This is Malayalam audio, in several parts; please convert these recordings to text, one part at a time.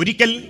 ഒരിക്കൽ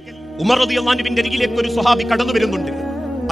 ഉമർ റളിയല്ലാഹുവിന്റെ അരികിലേക്ക് ഒരു സ്വഹാബി കടന്നു വരുന്നുണ്ട്.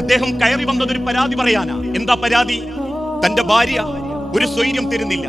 അദ്ദേഹം കയറി വന്നത് ഒരു പരാതി പറയാനാ. എന്താ പരാതി? തന്റെ ഭാര്യ ഒരു സ്വൈര്യം തരുന്നില്ല.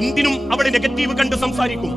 എന്തിനും അവൾ നെഗറ്റീവ് കണ്ട് സംസാരിക്കും.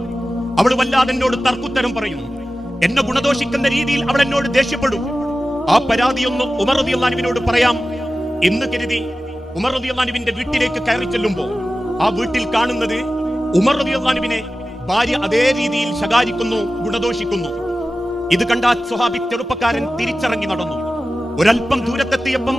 അവൾ വല്ലാതെ എന്നോട് തർക്കുത്തരം പറയും. എന്നെ ഗുണദോഷിക്കുന്ന രീതിയിൽ അവൾ എന്നോട് ദേഷ്യപ്പെടും. ആ പരാതി ഒന്ന് ഉമർ അള്ളാനുവിനോട് പറയാം എന്ന് കരുതി ഉമർ റളിയല്ലാഹുവിന്റെ വീട്ടിലേക്ക് കയറി ചെല്ലുമ്പോൾ ആ വീട്ടിൽ കാണുന്നത് ഉമർ റളിയല്ലാഹുവിനെ ഭാര്യ അതേ രീതിയിൽ ശകാരിക്കുന്നു ഗുണദോഷിക്കുന്നു. ഇത് കണ്ട സ്വഹാബി ചെറുപ്പക്കാരൻ തിരിച്ചിറങ്ങി നടന്നു. ഒരല്പം ദൂരത്തെത്തിയപ്പം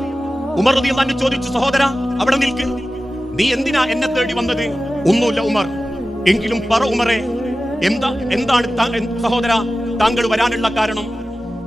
ഉമർ റളിയല്ലാഹു ചോദിച്ചു സഹോദര അവിടെ നിൽക്ക്. നീ എന്തിനാ എന്നെ തേടി വന്നത്? ഒന്നുമില്ല ഉമർ. എങ്കിലും പറ ഉമറെ. എന്താ എന്താണ് സഹോദര താങ്കൾ വരാനുള്ള കാരണം?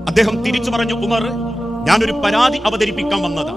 അദ്ദേഹം തിരിച്ചു പറഞ്ഞു ഉമർ ഞാനൊരു പരാതി അവതരിപ്പിക്കാൻ വന്നതാ.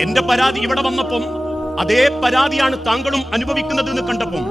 എന്റെ പരാതി ഇവിടെ വന്നപ്പം അതേ പരാതിയാണ് താങ്കളും അനുഭവിക്കുന്നത് എന്ന് കണ്ടപ്പം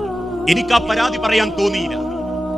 എനിക്ക് ആ പരാതി പറയാൻ തോന്നിയില്ല.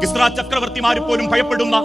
കിസ്ര ചക്രവർത്തിമാർ പോലും ഭയപ്പെടുന്ന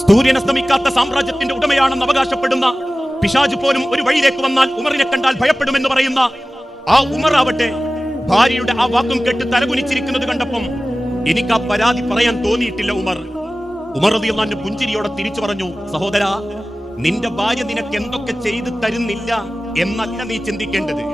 സൂര്യൻ അസ്തമിക്കാത്ത സാമ്രാജ്യത്തിന്റെ ഉടമയാണെന്ന് അവകാശപ്പെടുന്ന പിശാജ് പോലും ഒരു വഴിയിലേക്ക് വന്നാൽ ഉമറിനെ കണ്ടാൽ ഭയപ്പെടുമെന്ന് പറയുന്ന ആ ഉമർ ആവട്ടെ ഭാര്യയുടെ ആ വാക്കും കേട്ട് തലകുനിച്ചിരിക്കുന്നത് കണ്ടപ്പം എനിക്ക് ആ പരാതി പറയാൻ തോന്നിയിട്ടില്ല ഉമർ. ഉമർ റളിയല്ലാഹു പുഞ്ചിരിയോടെ തിരിച്ചു പറഞ്ഞു സഹോദര നിന്റെ ഭാര്യ നിനക്ക് എന്തൊക്കെ ചെയ്തു തരുന്നില്ല എന്നല്ല നീ ചിന്തിക്കേണ്ടത്.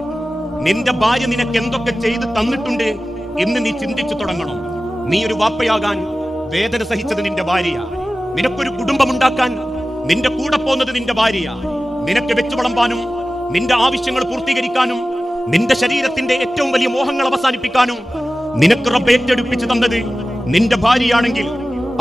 നിന്റെ ഭാര്യ നിനക്ക് എന്തൊക്കെ ചെയ്തു തന്നിട്ടുണ്ട് എന്ന് നീ ചിന്തിച്ചു തുടങ്ങണം. നീ ഒരു വാപ്പയാകാൻ വേദന സഹിച്ചത് നിന്റെ ഭാര്യ നിനക്കൊരു കുടുംബമുണ്ടാക്കാൻ നിന്റെ കൂടെ പോകുന്നത് നിന്റെ ഭാര്യ നിനക്ക് വെച്ചു വിളമ്പാനും നിന്റെ ആവശ്യങ്ങൾ പൂർത്തീകരിക്കാനും നിന്റെ ശരീരത്തിന്റെ ഏറ്റവും വലിയ മോഹങ്ങൾ അവസാനിപ്പിക്കാനും നിനക്ക് റബ്ബ് ഏറ്റെടുപ്പിച്ചു തന്നത് നിന്റെ ഭാര്യയാണെങ്കിൽ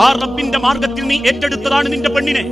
ആ റബ്ബിന്റെ മാർഗത്തിൽ നീ ഏറ്റെടുത്തതാണ് നിന്റെ പെണ്ണിനെ.